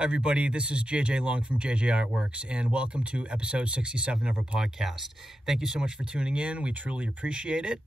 Hi, everybody. This is JJ Long from JJ Artworks, and welcome to episode 67 of our podcast. Thank you so much for tuning in. We truly appreciate it.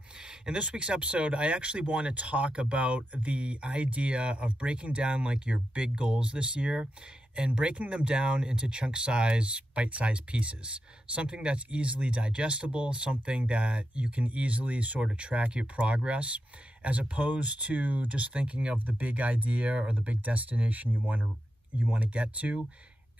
In this week's episode, I actually want to talk about the idea of breaking down like your big goals this year and breaking them down into chunk size, bite sized pieces. Something that's easily digestible, something that you can easily sort of track your progress, as opposed to just thinking of the big idea or the big destination you want to you want to get to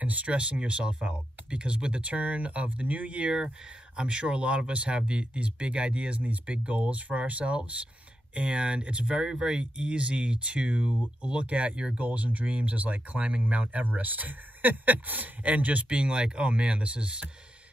and stressing yourself out. Because with the turn of the new year, I'm sure a lot of us have the, these big ideas and these big goals for ourselves. And it's very, very easy to look at your goals and dreams as like climbing Mount Everest and just being like, oh man, this is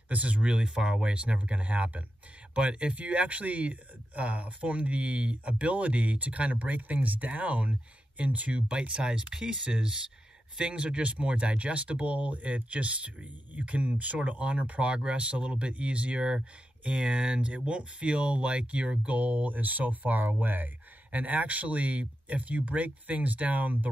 this is really far away. It's never going to happen. But if you actually uh, form the ability to kind of break things down into bite-sized pieces, things are just more digestible. It just, you can sort of honor progress a little bit easier and it won't feel like your goal is so far away. And actually, if you break things down the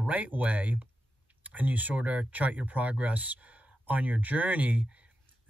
right way and you sort of chart your progress on your journey,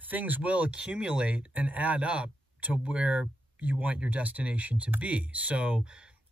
things will accumulate and add up to where you want your destination to be. So,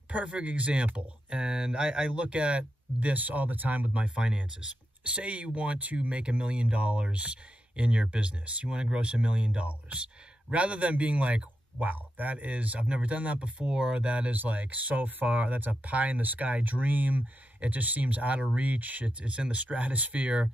perfect example. And I, I look at this all the time with my finances. Say you want to make a million dollars in your business, you want to gross a million dollars. Rather than being like, wow, that is, I've never done that before. That is like so far, that's a pie in the sky dream. It just seems out of reach. It's, it's in the stratosphere.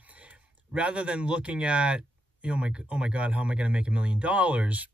Rather than looking at, you know, my, oh my God, how am I going to make a million dollars?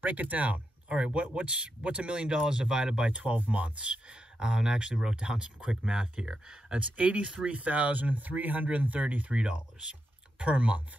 Break it down. All right, what, what's, what's a million dollars divided by 12 months? And I actually wrote down some quick math here. It's $83,333 per month.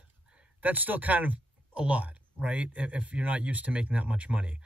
That's still kind of a lot, right? If you're not used to making that much money.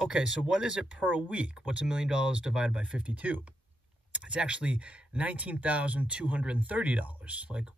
Okay, so what is it per week? What's a million dollars divided by 52? It's actually $19,230. Like,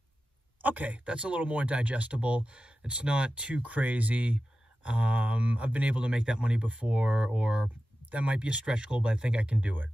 okay, that's a little more digestible. It's not too crazy. Um, I've been able to make that money before, or that might be a stretch goal, but I think I can do it.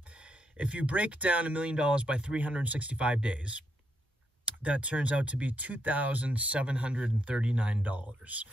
If you break down a million dollars by 365 days, that turns out to be $2,739.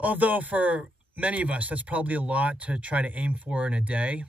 Although for many of us, that's probably a lot to try to aim for in a day.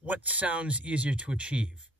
What sounds easier to achieve?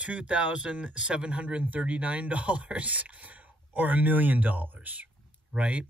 $2,739 or a million dollars, right?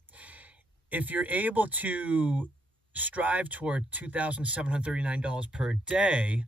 If you're able to strive toward $2,739 per day,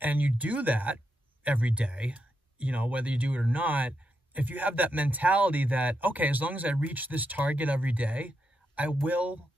and you do that every day, you know, whether you do it or not, if you have that mentality that, okay, as long as I reach this target every day, I will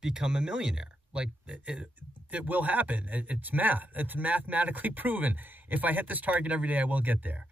become a millionaire. Like it, it, it will happen. It, it's math. It's mathematically proven. If I hit this target every day, I will get there.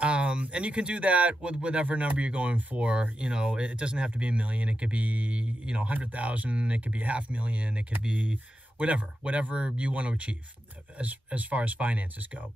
Um, and you can do that with whatever number you're going for. You know, it doesn't have to be a million. It could be, you know, 100,000. It could be a half million. It could be whatever, whatever you want to achieve as, as far as finances go.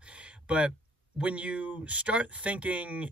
But when you start thinking,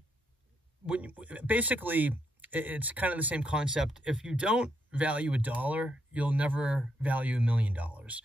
when you, basically, it's kind of the same concept. If you don't value a dollar, you'll never value a million dollars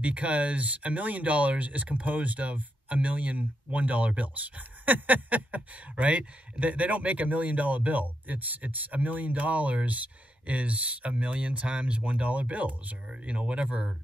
because a million dollars is composed of a million one dollar bills right they, they don't make a million dollar bill it's it's a million dollars is a million times one dollar bills or you know whatever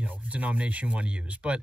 you know denomination you want to use. But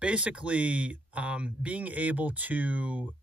basically um, being able to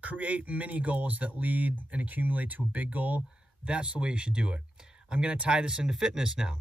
create mini goals that lead and accumulate to a big goal that's the way you should do it. I'm going to tie this into fitness now.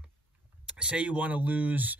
Say you want to lose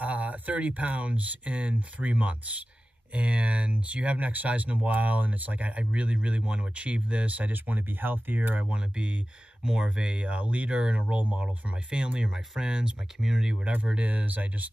uh, 30 pounds in three months and you haven't exercised in a while and it's like I, I, really really want to achieve this. I just want to be healthier. I want to be more of a uh, leader and a role model for my family or my friends my community whatever it is. I just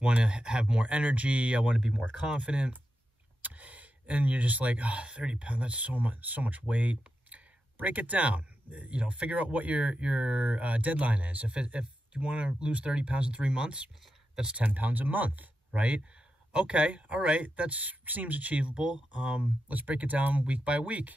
want to have more energy. I want to be more confident. And you're just like oh, 30 pounds that's so much so much weight. Break it down. You know figure out what your your uh, deadline is. If, it, if you want to lose 30 pounds in three months that's 10 pounds a month right okay, all right, that seems achievable. Um, let's break it down week by week.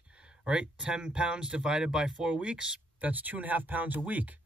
All right, 10 pounds divided by four weeks, that's two and a half pounds a week.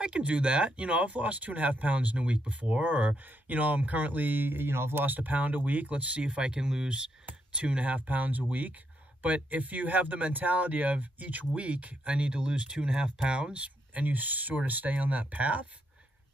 I can do that. You know, I've lost two and a half pounds in a week before, or, you know, I'm currently, you know, I've lost a pound a week. Let's see if I can lose two and a half pounds a week. But if you have the mentality of each week, I need to lose two and a half pounds, and you sort of stay on that path,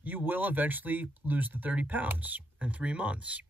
you will eventually lose the 30 pounds in three months.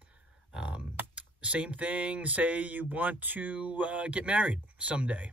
Um, same thing, say you want to uh, get married someday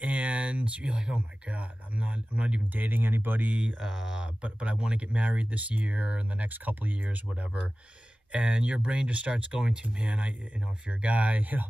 and you're like, oh my god, I'm not, I'm not even dating anybody, uh, but but I want to get married this year in the next couple of years, whatever. And your brain just starts going to, man, I, you know, if you're a guy, you know,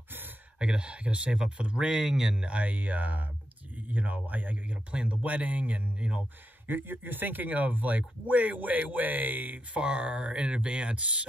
I gotta, I gotta save up for the ring, and I, uh, you know, I, I gotta plan the wedding, and you know, you're, you're thinking of like way, way, way far in advance.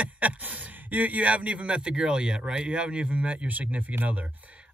you, you haven't even met the girl yet, right? You haven't even met your significant other.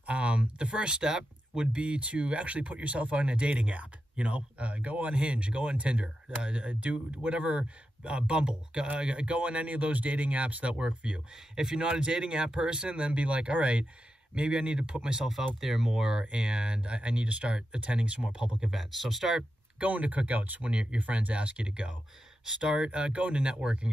Um, the first step would be to actually put yourself on a dating app. You know, uh, go on Hinge, go on Tinder, uh, uh do whatever, uh, Bumble, go, uh, go on any of those dating apps that work for you. If you're not a dating app person, then be like, all right, maybe I need to put myself out there more and I, I need to start attending some more public events. So start going to cookouts when your, your friends ask you to go. Start uh, going to networking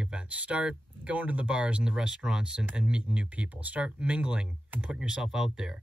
events. Start going to the bars and the restaurants and, and meeting new people. Start mingling and putting yourself out there.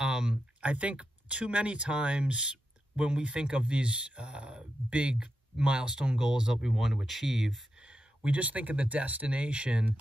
Um, I think too many times when we think of these uh, big milestone goals that we want to achieve, we just think of the destination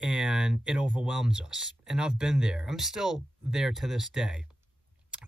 and it overwhelms us. And I've been there. I'm still there to this day.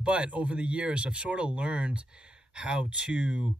But over the years, I've sort of learned how to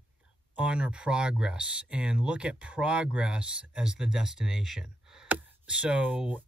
honor progress and look at progress as the destination. So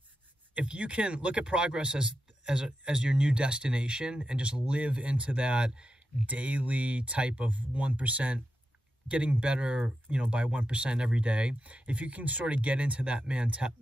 if you can look at progress as as a, as your new destination and just live into that daily type of 1% getting better you know by 1% every day if you can sort of get into that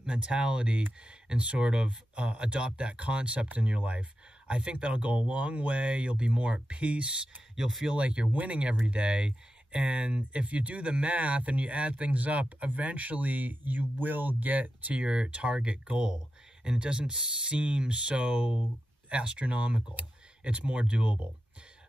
mentality and sort of uh, adopt that concept in your life i think that'll go a long way you'll be more at peace you'll feel like you're winning every day and if you do the math and you add things up eventually you will get to your target goal and it doesn't seem so astronomical. It's more doable.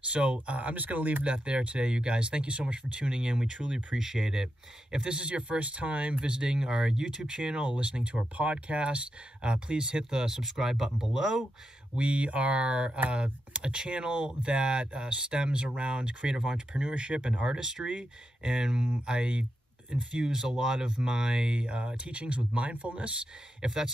So uh, I'm just going to leave that there today, you guys. Thank you so much for tuning in. We truly appreciate it. If this is your first time visiting our YouTube channel listening to our podcast, uh, please hit the subscribe button below. We are uh, a channel that uh, stems around creative entrepreneurship and artistry, and I infuse a lot of my uh, teachings with mindfulness. If that's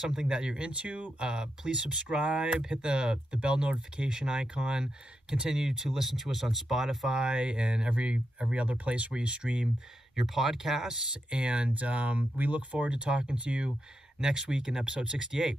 something that you're into, uh, please subscribe, hit the, the bell notification icon, continue to listen to us on Spotify and every every other place where you stream your podcasts. And um, we look forward to talking to you next week in episode 68.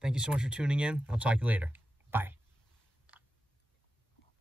Thank you so much for tuning in. I'll talk to you later.